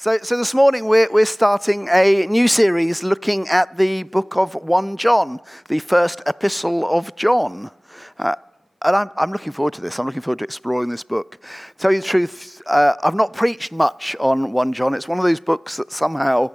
So, so this morning we're, we're starting a new series looking at the book of 1 John, the first epistle of John. Uh, and I'm, I'm, looking forward to this. I'm looking forward to exploring this book. To tell you the truth, uh, I've not preached much on 1 John. It's one of those books that somehow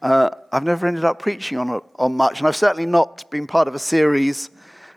uh, I've never ended up preaching on, on much. And I've certainly not been part of a series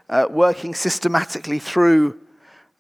uh, working systematically through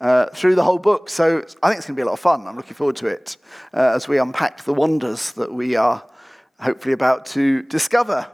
uh, through the whole book. So I think it's going to be a lot of fun. I'm looking forward to it uh, as we unpack the wonders that we are hopefully about to discover.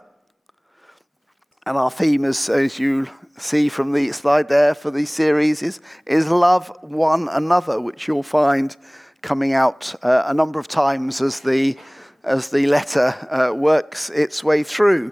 And our theme, is, as you see from the slide there for the series, is, is love one another, which you'll find coming out uh, a number of times as the, as the letter uh, works its way through.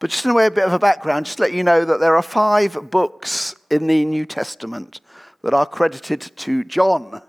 But just in a way, a bit of a background, just to let you know that there are five books in the New Testament that are credited to John.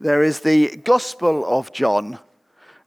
There is the Gospel of John.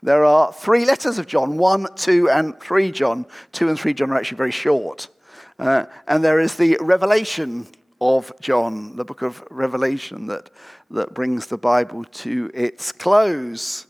There are three letters of John 1, 2, and 3 John. 2 and 3 John are actually very short. Uh, and there is the Revelation of John, the book of Revelation that, that brings the Bible to its close.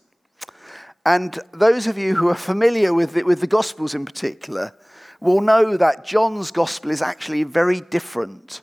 And those of you who are familiar with the, with the Gospels in particular will know that John's Gospel is actually very different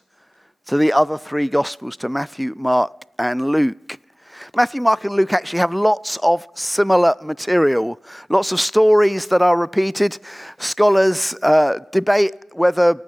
to the other three Gospels, to Matthew, Mark, and Luke. Matthew, Mark, and Luke actually have lots of similar material, lots of stories that are repeated. Scholars uh, debate whether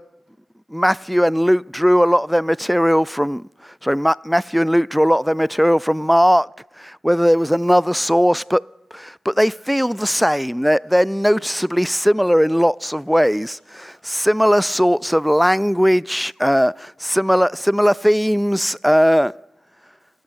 Matthew and Luke drew a lot of their material from, sorry, Ma- Matthew and Luke drew a lot of their material from Mark, whether there was another source, but, but they feel the same. They're, they're noticeably similar in lots of ways similar sorts of language, uh, similar, similar themes. Uh,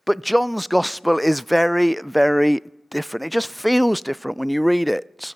but John's gospel is very, very different. It just feels different when you read it.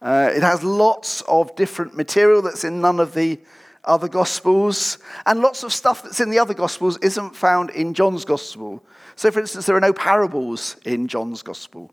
Uh, it has lots of different material that's in none of the other gospels, and lots of stuff that's in the other gospels isn't found in John's gospel. So, for instance, there are no parables in John's gospel.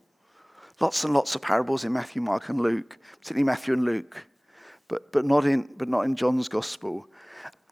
Lots and lots of parables in Matthew, Mark, and Luke, particularly Matthew and Luke but, but, not in, but not in John's gospel.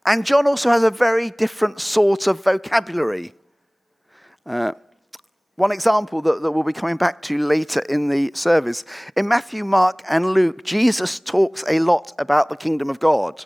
And John also has a very different sort of vocabulary. Uh, one example that, that we'll be coming back to later in the service. In Matthew, Mark, and Luke, Jesus talks a lot about the kingdom of God.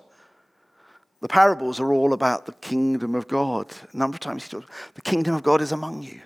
The parables are all about the kingdom of God. A number of times he talks, the kingdom of God is among you.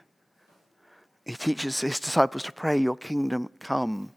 He teaches his disciples to pray, Your kingdom come.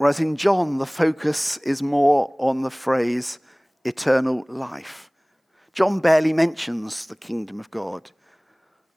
Whereas in John, the focus is more on the phrase eternal life. John barely mentions the kingdom of God,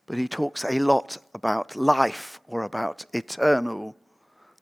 but he talks a lot about life or about eternal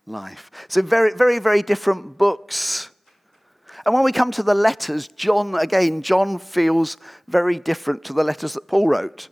life. So, very, very, very different books. And when we come to the letters, John, again, John feels very different to the letters that Paul wrote.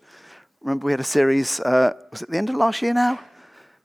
Remember, we had a series, uh, was it the end of last year now?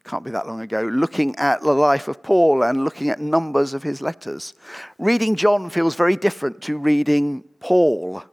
Can't be that long ago, looking at the life of Paul and looking at numbers of his letters. Reading John feels very different to reading Paul.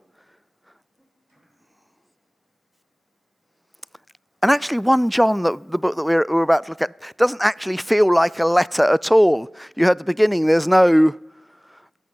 And actually, 1 John, the, book that we're, we're, about to look at, doesn't actually feel like a letter at all. You heard the beginning, there's no,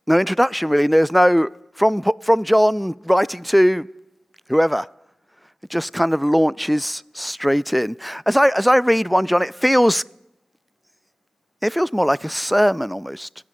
no introduction really. There's no, from, from John writing to whoever. It just kind of launches straight in. As I, as I read 1 John, it feels, it feels more like a sermon almost,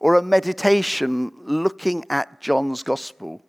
or a meditation looking at John's gospel,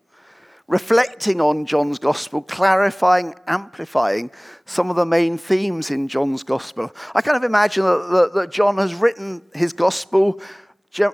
reflecting on John's gospel, clarifying, amplifying some of the main themes in John's gospel. I kind of imagine that, that, that John has written his gospel.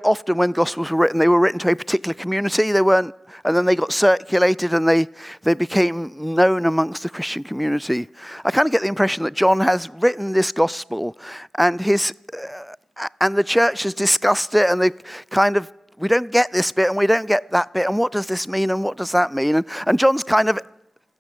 Often, when gospels were written, they were written to a particular community. They weren't and then they got circulated and they, they became known amongst the Christian community. I kind of get the impression that John has written this gospel and, his, uh, and the church has discussed it and they kind of, we don't get this bit and we don't get that bit and what does this mean and what does that mean? And, and John's kind of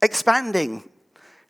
expanding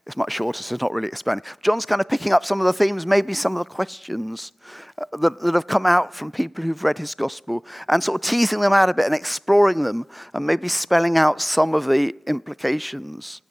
it's much shorter, so it's not really expanding. John's kind of picking up some of the themes, maybe some of the questions uh, that, that have come out from people who've read his gospel, and sort of teasing them out a bit and exploring them, and maybe spelling out some of the implications.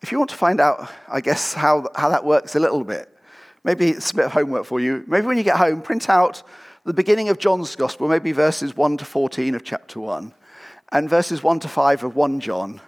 If you want to find out, I guess, how, how that works a little bit, maybe it's a bit of homework for you. Maybe when you get home, print out the beginning of John's gospel, maybe verses 1 to 14 of chapter 1 and verses 1 to 5 of 1 John.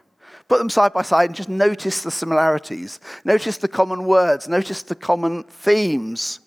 put them side by side and just notice the similarities. Notice the common words. Notice the common themes.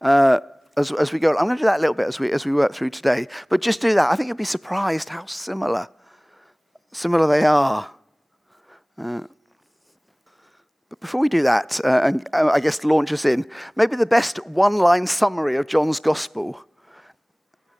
Uh, as, as we go, I'm going to do that a little bit as we, as we work through today. But just do that. I think you'll be surprised how similar, similar they are. Uh, but before we do that, uh, and uh, I guess launch us in, maybe the best one line summary of John's gospel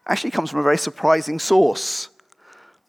actually comes from a very surprising source.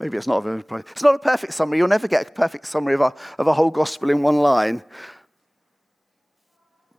Maybe it's not a It's not a perfect summary. You'll never get a perfect summary of a, of a whole gospel in one line.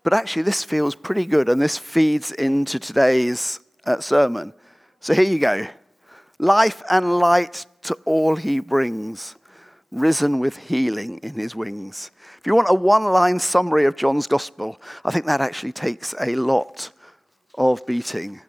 But actually, this feels pretty good, and this feeds into today's uh, sermon. So here you go life and light to all he brings, risen with healing in his wings. If you want a one line summary of John's gospel, I think that actually takes a lot of beating.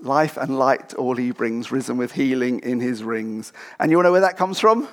Life and light all he brings, risen with healing in his rings. And you want to know where that comes from?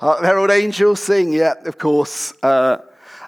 Uh, Herald angels sing, yeah, of course. Uh,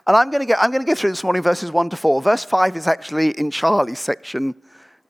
and I'm going, to get, I'm going to go through this morning verses 1 to 4. Verse 5 is actually in Charlie's section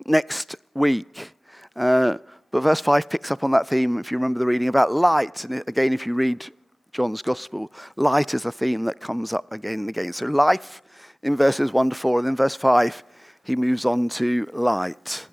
next week. Uh, but verse 5 picks up on that theme, if you remember the reading, about light. And again, if you read John's Gospel, light is a theme that comes up again and again. So, life in verses 1 to 4, and then verse 5, he moves on to light.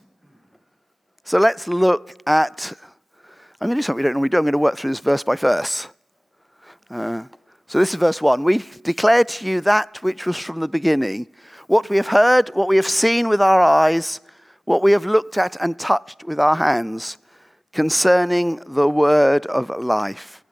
So, let's look at. I'm going to do something we don't normally do. I'm going to work through this verse by verse. Uh, so, this is verse 1. We declare to you that which was from the beginning, what we have heard, what we have seen with our eyes, what we have looked at and touched with our hands concerning the word of life.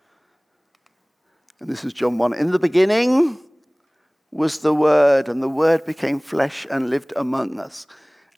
And this is John 1. In the beginning was the Word, and the Word became flesh and lived among us.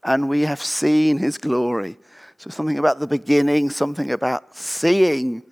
And we have seen his glory. So, something about the beginning, something about seeing,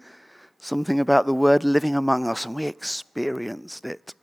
something about the Word living among us, and we experienced it.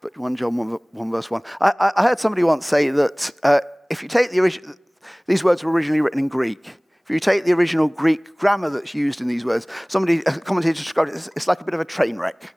But 1 John 1, 1 verse 1. I, I, heard somebody once say that uh, if you take the original, these words were originally written in Greek. If you take the original Greek grammar that's used in these words, somebody, a commentator described it, it's like a bit of a train wreck.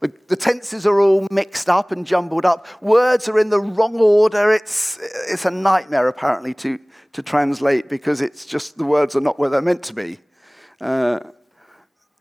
The, the, tenses are all mixed up and jumbled up. Words are in the wrong order. It's, it's a nightmare, apparently, to, to translate because it's just the words are not where they're meant to be. Uh,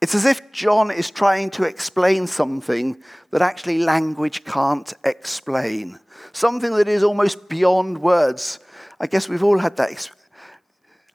it's as if John is trying to explain something that actually language can't explain, something that is almost beyond words. I guess we've all had that experience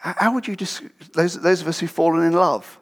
how would you describe those, those of us who've fallen in love?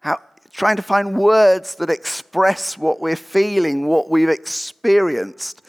How, trying to find words that express what we're feeling, what we've experienced.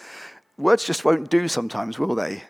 Words just won't do sometimes, will they?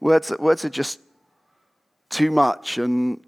Words, words are just too much. And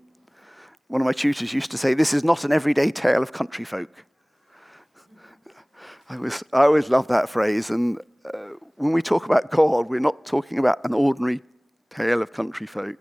one of my tutors used to say, This is not an everyday tale of country folk. I always, I always love that phrase. And uh, when we talk about God, we're not talking about an ordinary tale of country folk.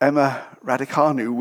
Emma Raducanu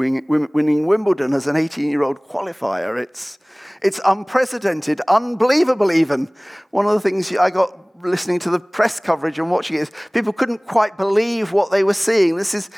winning Wimbledon as an 18 year old qualifier. It's, it's unprecedented, unbelievable, even. One of the things I got listening to the press coverage and watching it is people couldn't quite believe what they were seeing. This, is,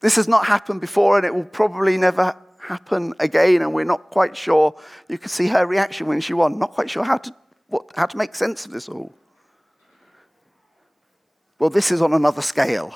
this has not happened before, and it will probably never happen again, and we're not quite sure. You could see her reaction when she won, not quite sure how to, what, how to make sense of this all. Well, this is on another scale.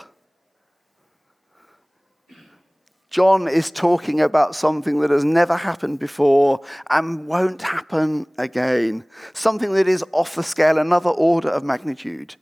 John is talking about something that has never happened before and won't happen again. Something that is off the scale, another order of magnitude.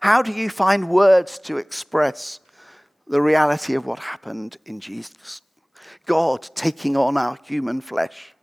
How do you find words to express the reality of what happened in Jesus? God taking on our human flesh.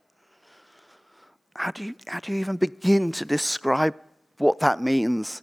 How do you, how do you even begin to describe what that means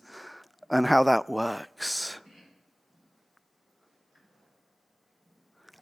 and how that works.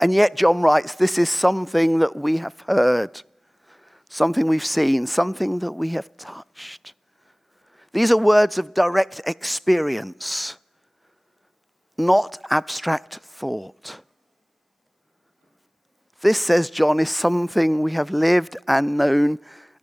And yet, John writes, this is something that we have heard, something we've seen, something that we have touched. These are words of direct experience, not abstract thought. This, says John, is something we have lived and known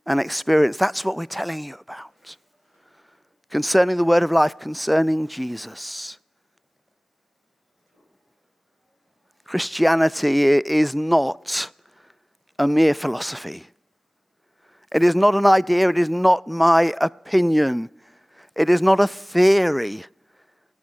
and experienced. That's what we're telling you about concerning the word of life, concerning Jesus. Christianity is not a mere philosophy. It is not an idea. It is not my opinion. It is not a theory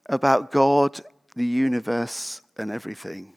about God, the universe, and everything.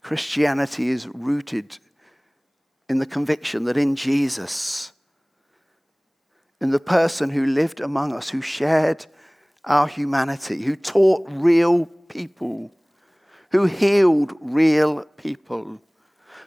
Christianity is rooted in the conviction that in Jesus, in the person who lived among us, who shared our humanity, who taught real people, who healed real people,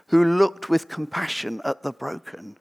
who looked with compassion at the broken,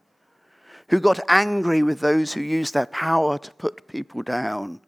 who got angry with those who used their power to put people down,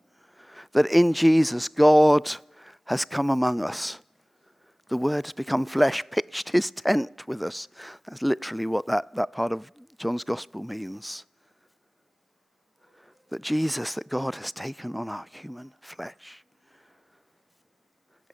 that in Jesus, God has come among us. The Word has become flesh, pitched his tent with us. That's literally what that, that part of John's Gospel means. That Jesus, that God has taken on our human flesh.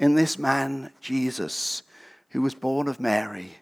In this man, Jesus, who was born of Mary,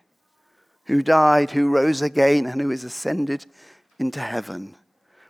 who died, who rose again, and who is ascended into heaven,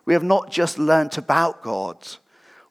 we have not just learnt about God,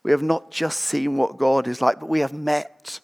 we have not just seen what God is like, but we have met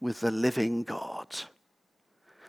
with the living God.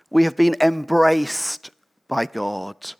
We have been embraced by God.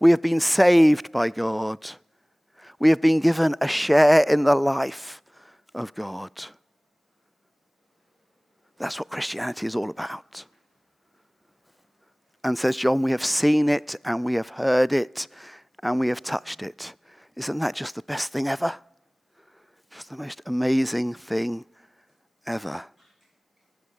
We have been saved by God. We have been given a share in the life of God. That's what Christianity is all about. And says John, we have seen it and we have heard it and we have touched it. Isn't that just the best thing ever? Just the most amazing thing ever.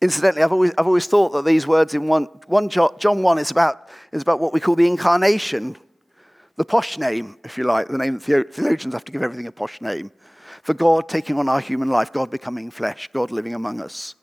Incidentally, I've always, I've always thought that these words in 1, 1 John 1 is about, is about what we call the incarnation, the posh name, if you like, the name that theologians have to give everything a posh name. For God taking on our human life, God becoming flesh, God living among us.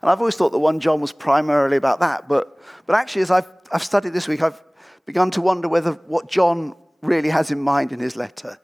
And I've always thought that 1 John was primarily about that. But, but actually, as I've, I've studied this week, I've begun to wonder whether what John really has in mind in his letter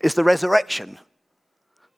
is the resurrection.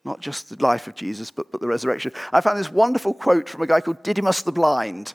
Not just the life of Jesus, but, but the resurrection. I found this wonderful quote from a guy called Didymus the Blind.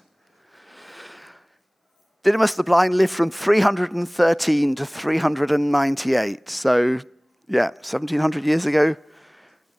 Didymus the Blind lived from 313 to 398. So, yeah, 1700 years ago,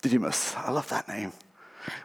Didymus. I love that name.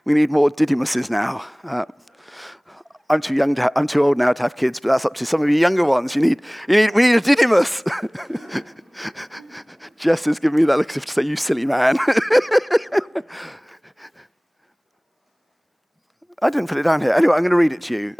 We need more Didymuses now. Uh, I'm too young to ha- I'm too old now to have kids, but that's up to some of you younger ones. You need, you need, we need a Didymus. Jess is giving me that look as if to say, you silly man. I didn't put it down here. Anyway, I'm going to read it to you.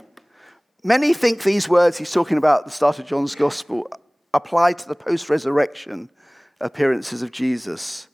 Many think these words he's talking about at the start of John's Gospel apply to the post resurrection appearances of Jesus.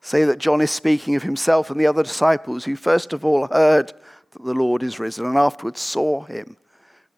Say that John is speaking of himself and the other disciples who first of all heard that the Lord is risen and afterwards saw him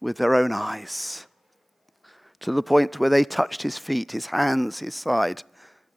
with their own eyes to the point where they touched his feet, his hands, his side,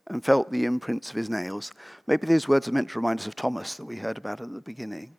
and felt the imprints of his nails. Maybe these words are meant to remind us of Thomas that we heard about at the beginning.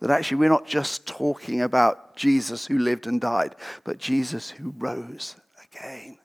That actually we're not just talking about Jesus who lived and died, but Jesus who rose again,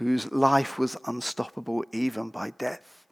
whose life was unstoppable even by death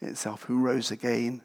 itself, who rose again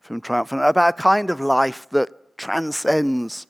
from triumphant, about a kind of life that transcends,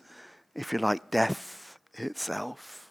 if you like, death itself.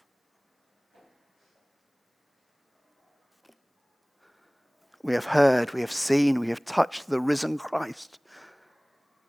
We have heard, we have seen, we have touched the risen Christ,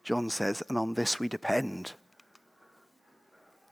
John says, and on this we depend.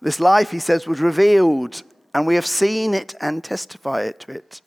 This life, he says, was revealed, and we have seen it and testify to it,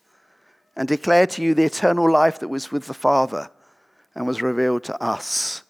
and declare to you the eternal life that was with the Father and was revealed to us.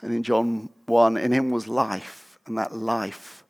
And in John 1, in him was life, and that life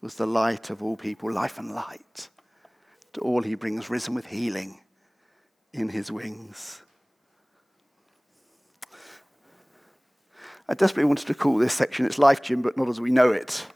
was the light of all people, life and light. To all he brings risen with healing in his wings. I desperately wanted to call this section It's Life Jim, but not as we know it.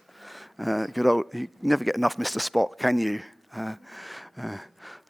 Uh, good old, you never get enough Mr. Spock, can you? Uh, uh,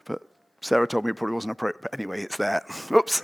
but Sarah told me it probably wasn't appropriate, but anyway, it's there. Oops.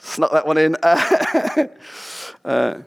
Snuck that one in. Uh,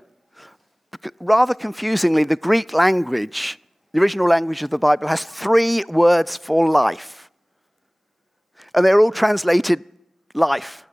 rather confusingly, the Greek language, the original language of the Bible, has three words for life and they're all translated life.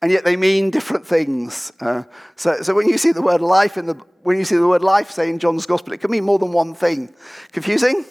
And yet they mean different things. Uh, so, so when you see the word life in the when you see the word life say in John's gospel, it can mean more than one thing. Confusing?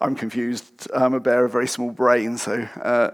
I'm confused. I'm a bear of a very small brain, so. Uh,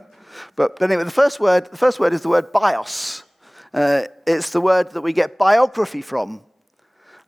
but, but anyway, the first word, the first word is the word bios. Uh, it's the word that we get biography from.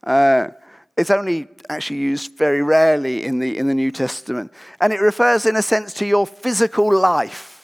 Uh, it's only actually used very rarely in the, in the New Testament. And it refers, in a sense, to your physical life.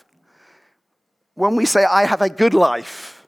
When we say, I have a good life,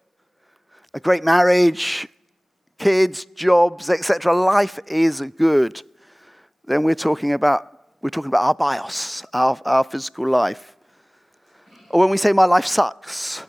a great marriage, kids, jobs, etc., life is good, then we're talking about, we're talking about our bios, our, our physical life. Or when we say, my life sucks,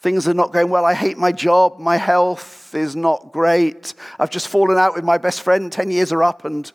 things are not going well, I hate my job, my health is not great, I've just fallen out with my best friend, 10 years are up, and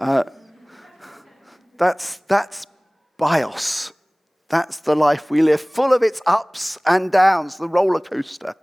uh, that's, that's bios. That's the life we live, full of its ups and downs, the roller coaster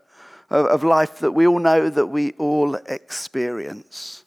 of, of life that we all know that we all experience.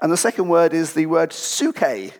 And the second word is the word psuche.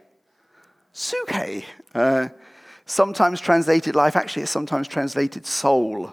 Psuche. Uh, sometimes translated life, actually, it's sometimes translated soul.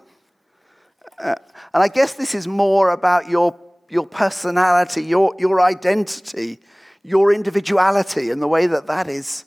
Uh, and I guess this is more about your, your personality, your, your identity, your individuality, and the way that that is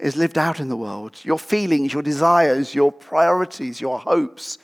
is lived out in the world. Your feelings, your desires, your priorities, your hopes,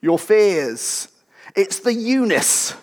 your fears. It's the you-ness,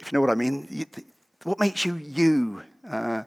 if you know what I mean. What makes you you? Uh,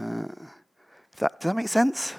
uh, that, does that make sense?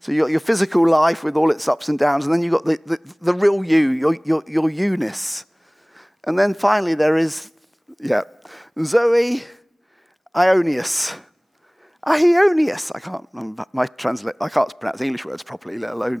So you've got your physical life with all its ups and downs, and then you've got the, the, the real you, your, your, your you-ness. And then finally there is, yeah, Zoe Aionios. Ahionius. I can't, my translate, I can't pronounce English words properly, let alone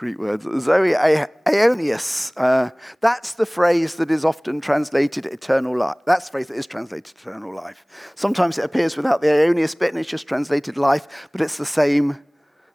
Greek words. Zoe Aionios. Uh, that's the phrase that is often translated eternal life. That's the phrase that is translated eternal life. Sometimes it appears without the Aionios bit and it's just translated life, but it's the same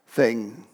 thing.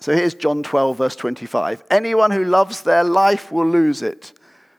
So here's John 12, verse 25. Anyone who loves their life will lose it,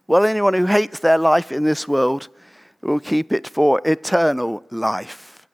while anyone who hates their life in this world will keep it for eternal life.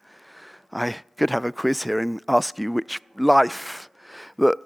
I could have a quiz here and ask you which life that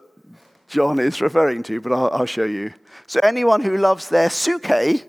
John is referring to, but I'll, I'll show you. So, anyone who loves their psuche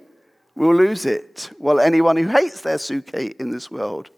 will lose it, while anyone who hates their psuche in this world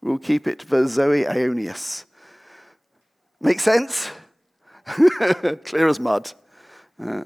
will keep it for Zoe Aionios. Make sense? Clear as mud. Uh,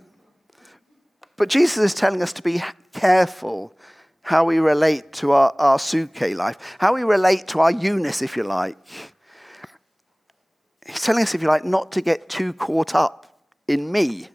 but Jesus is telling us to be careful how we relate to our, our psuche life, how we relate to our you-ness, if you like. He's telling us, if you like, not to get too caught up in me,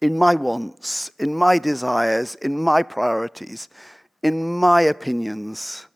in my wants, in my desires, in my priorities, in my opinions.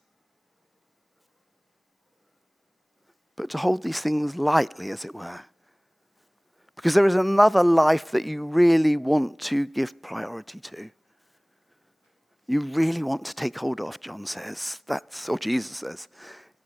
But to hold these things lightly, as it were. Because there is another life that you really want to give priority to you really want to take hold of, John says. That's, or Jesus says,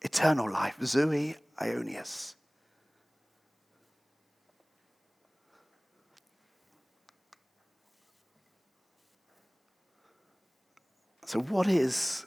eternal life, Zoe Aionios. So, what is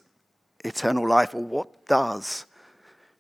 eternal life, or what does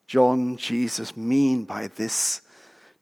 John Jesus mean by this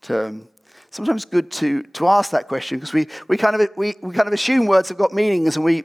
term? Sometimes good to, to ask that question because we, we, kind of, we, we kind of assume words have got meanings and we,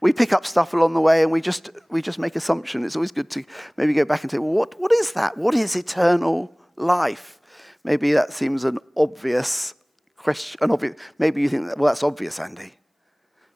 we pick up stuff along the way and we just, we just make assumption. It's always good to maybe go back and say, well, what, what is that? What is eternal life? Maybe that seems an obvious question. An obvious, maybe you think, that, well, that's obvious, Andy.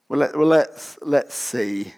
Well, let, well let's, let's see.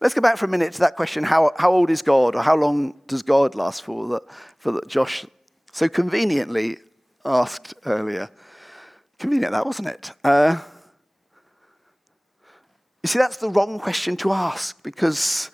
Let's go back for a minute to that question how, how old is God, or how long does God last for, that, for that Josh so conveniently asked earlier. Convenient, that wasn't it? Uh, you see, that's the wrong question to ask because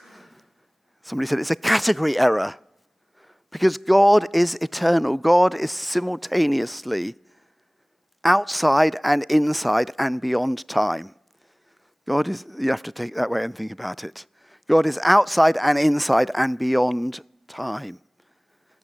somebody said it's a category error. Because God is eternal, God is simultaneously outside and inside and beyond time. God is, you have to take that way and think about it. God is outside and inside and beyond time.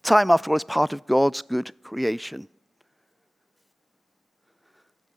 Time, after all, is part of God's good creation.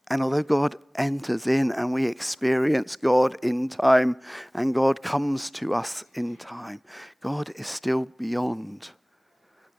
And although God enters in and we experience God in time and God comes to us in time, God is still beyond,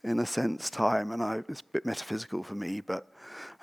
in a sense, time. And I, it's a bit metaphysical for me, but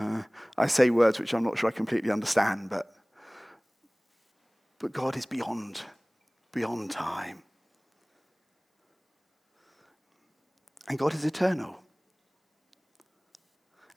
uh, I say words which I'm not sure I completely understand, but, but God is beyond, beyond time. And God is eternal.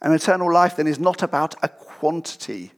An eternal life then is not about a quantity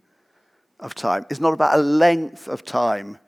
of time, it's not about a length of time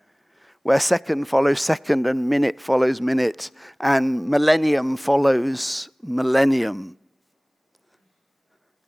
where second follows second and minute follows minute and millennium follows millennium.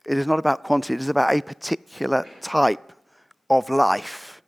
It is not about quantity, it is about a particular type of life.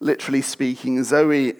Literally speaking, Zoe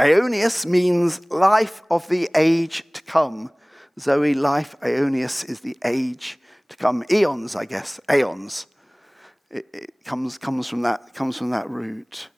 Aionios means life of the age to come. Zoe, life, Aionios is the age to come. Eons, I guess, aeons. It, it comes, comes, from that, comes from that root.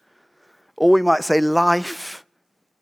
Or we might say life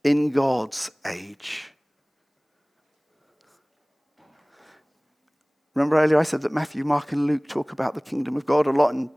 in God's age. Remember earlier I said that Matthew, Mark, and Luke talk about the kingdom of God a lot, and,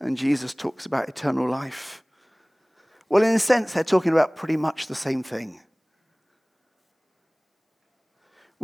and Jesus talks about eternal life. Well, in a sense, they're talking about pretty much the same thing.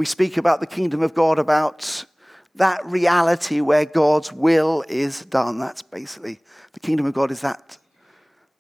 We speak about the kingdom of God, about that reality where God's will is done. That's basically the kingdom of God is that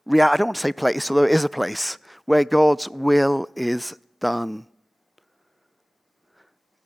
reality. I don't want to say place, although it is a place where God's will is done.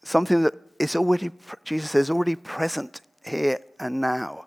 Something that is already, Jesus says, already present here and now.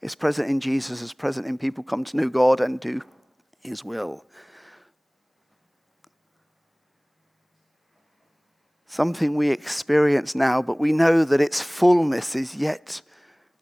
It's present in Jesus, it's present in people come to know God and do his will. Something we experience now, but we know that its fullness is yet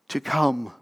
to come.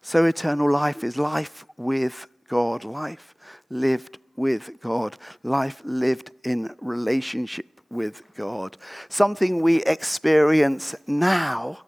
So, eternal life is life with God, life lived with God, life lived in relationship with God. Something we experience now,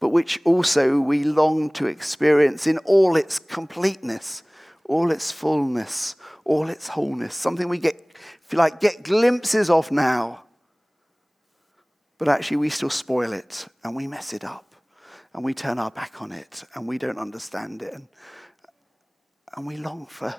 but which also we long to experience in all its completeness, all its fullness, all its wholeness. Something we get, if you like, get glimpses of now, but actually we still spoil it and we mess it up and we turn our back on it and we don't understand it. And, and we long for,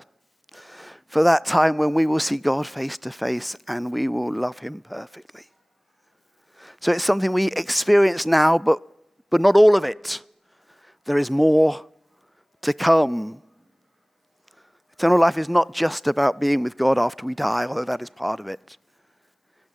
for that time when we will see God face to face and we will love him perfectly. So it's something we experience now, but, but not all of it. There is more to come. Eternal life is not just about being with God after we die, although that is part of it.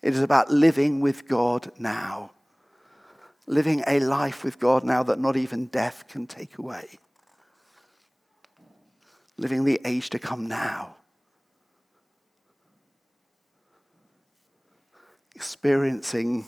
It is about living with God now. Living a life with God now that not even death can take away living the age to come now. Experiencing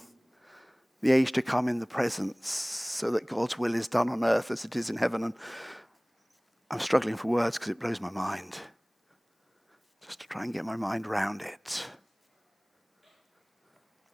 the age to come in the presence so that God's will is done on earth as it is in heaven. And I'm struggling for words because it blows my mind. Just to try and get my mind around it.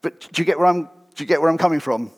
But do you get where I'm, do you get where I'm coming from?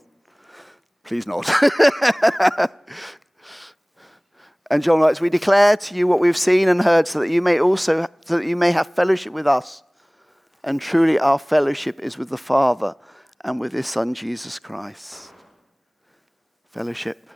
Please not. And John writes, We declare to you what we've seen and heard so that you may also so that you may have fellowship with us. And truly our fellowship is with the Father and with his Son Jesus Christ. Fellowship.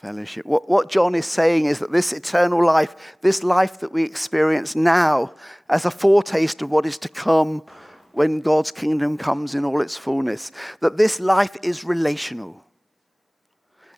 Fellowship. What, what John is saying is that this eternal life, this life that we experience now, as a foretaste of what is to come when God's kingdom comes in all its fullness, that this life is relational.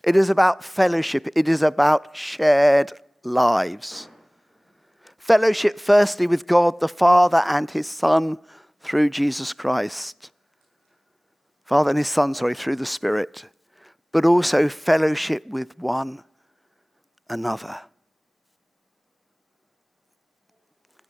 It is about fellowship, it is about shared lives. Fellowship, firstly, with God the Father and His Son through Jesus Christ. Father and His Son, sorry, through the Spirit, but also fellowship with one another.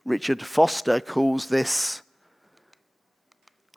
Richard Foster calls this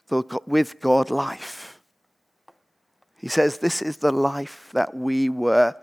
the with God life. He says, This is the life that we were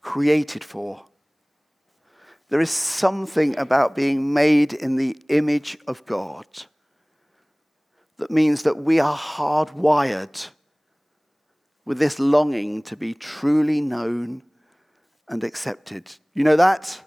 created for. There is something about being made in the image of God that means that we are hardwired with this longing to be truly known and accepted. You know that?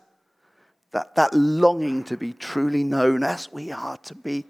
That, that longing to be truly known as we are, to be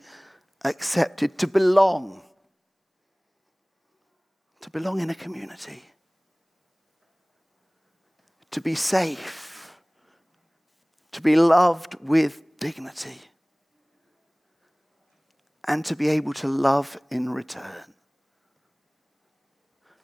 accepted, to belong to belong in a community, to be safe, to be loved with dignity, and to be able to love in return,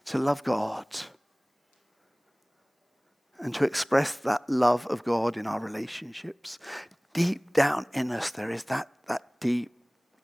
to love God. And to express that love of God in our relationships. Deep down in us, there is that, that deep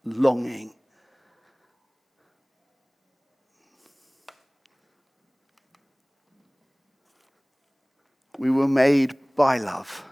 longing We were made by love,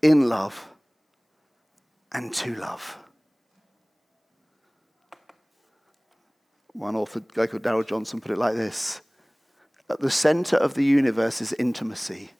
in love, and to love. One author, a guy called Darrell Johnson, put it like this At the center of the universe is intimacy,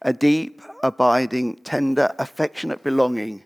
a deep, abiding, tender, affectionate belonging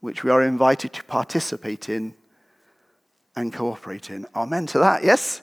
which we are invited to participate in and cooperate in. Amen to that, yes?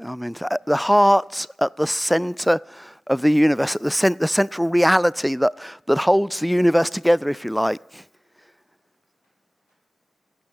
Amen to that. The heart at the center of the universe, at the, cent- the central reality that, that holds the universe together, if you like,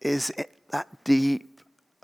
is that deep,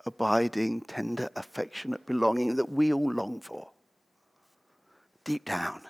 abiding, tender, affectionate belonging that we all long for, deep down,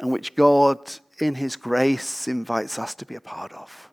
and which God, in His grace, invites us to be a part of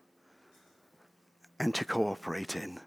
and to cooperate in.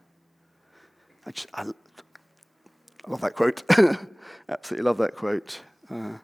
I, just, I, I love that quote. Absolutely love that quote. Uh,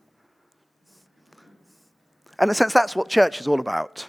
and in a sense, that's what church is all about.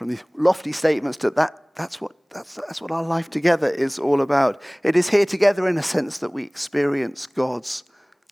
From these lofty statements to that, that's what, that's, that's what our life together is all about. It is here together in a sense that we experience God's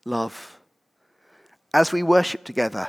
love. As we worship together,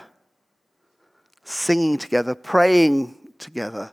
singing together, praying together,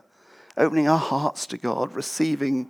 opening our hearts to God, receiving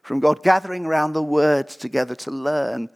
from God, gathering around the words together to learn,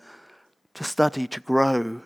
to study, to grow.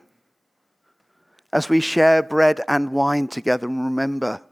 As we share bread and wine together and remember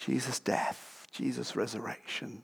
Jesus' death, Jesus' resurrection.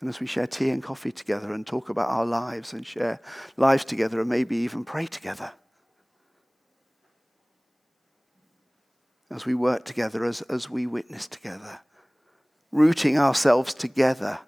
And as we share tea and coffee together and talk about our lives and share lives together and maybe even pray together. As we work together, as, as we witness together rooting ourselves together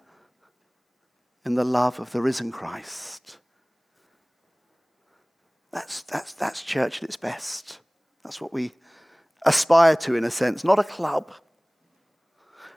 in the love of the risen Christ. That's, that's, that's church at its best. That's what we aspire to, in a sense. Not a club,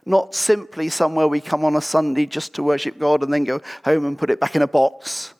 not simply somewhere we come on a Sunday just to worship God and then go home and put it back in a box.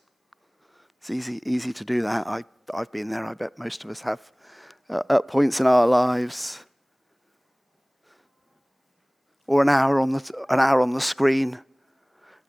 It's easy, easy to do that. I, I've been there, I bet most of us have uh, at points in our lives or an hour on the, an hour on the screen.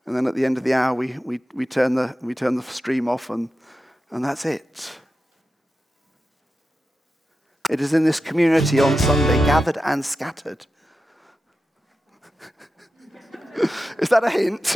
And then at the end of the hour, we, we, we, turn, the, we turn the stream off, and, and that's it. It is in this community on Sunday, gathered and scattered. is that a hint?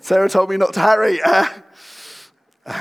Sarah told me not to hurry.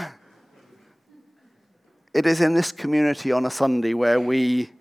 it is in this community on a Sunday where we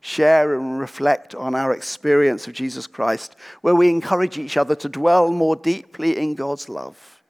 share and reflect on our experience of Jesus Christ, where we encourage each other to dwell more deeply in God's love,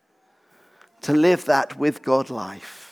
to live that with God life.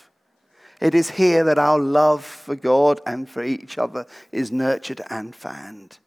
It is here that our love for God and for each other is nurtured and fanned.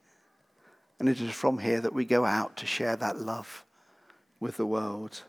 And it is from here that we go out to share that love with the world.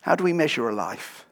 How do we measure a life?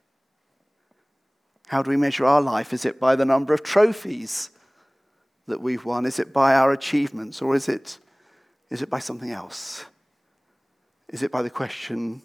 How do we measure our life? Is it by the number of trophies that we've won? Is it by our achievements? Or is it, is it by something else? Is it by the question,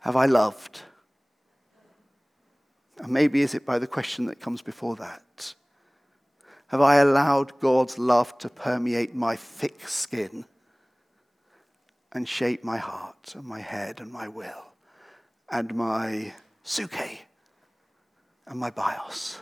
Have I loved? And maybe is it by the question that comes before that? Have I allowed God's love to permeate my thick skin and shape my heart and my head and my will and my psuche? and my bios.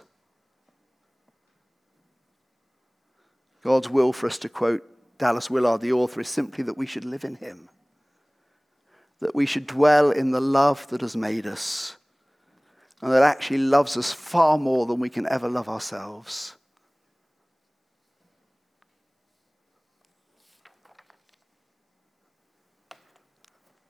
God's will for us, to quote Dallas Willard, the author, is simply that we should live in Him, that we should dwell in the love that has made us, and that actually loves us far more than we can ever love ourselves.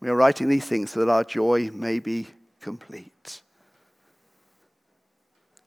We are writing these things so that our joy may be complete.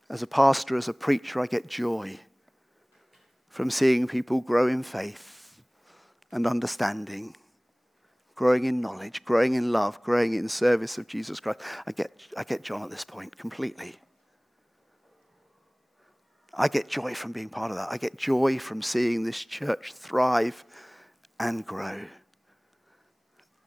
As a pastor, as a preacher, I get joy from seeing people grow in faith and understanding, growing in knowledge, growing in love, growing in service of Jesus Christ. I get, I get John at this point completely. I get joy from being part of that. I get joy from seeing this church thrive and grow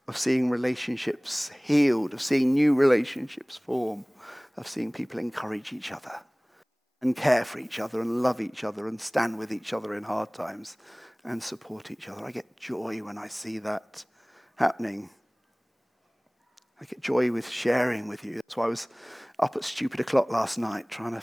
of seeing relationships healed, of seeing new relationships form, of seeing people encourage each other and care for each other and love each other and stand with each other in hard times and support each other. I get joy when I see that happening. I get joy with sharing with you. That's why I was up at stupid o'clock last night trying to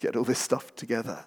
get all this stuff together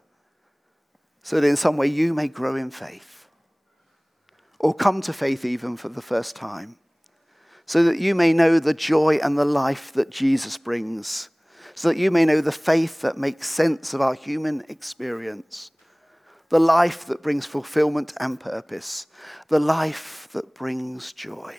so that in some way you may grow in faith or come to faith even for the first time, so that you may know the joy and the life that Jesus brings, so that you may know the faith that makes sense of our human experience, the life that brings fulfillment and purpose, the life that brings joy,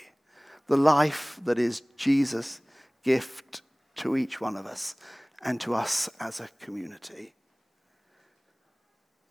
the life that is Jesus' gift to each one of us and to us as a community.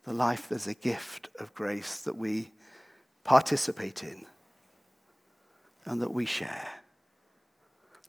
The life that's a gift of grace that we participate in and that we share.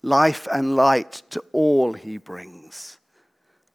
Life and light to all he brings,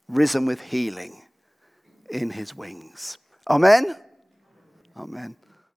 risen with healing in his wings. Amen? Amen.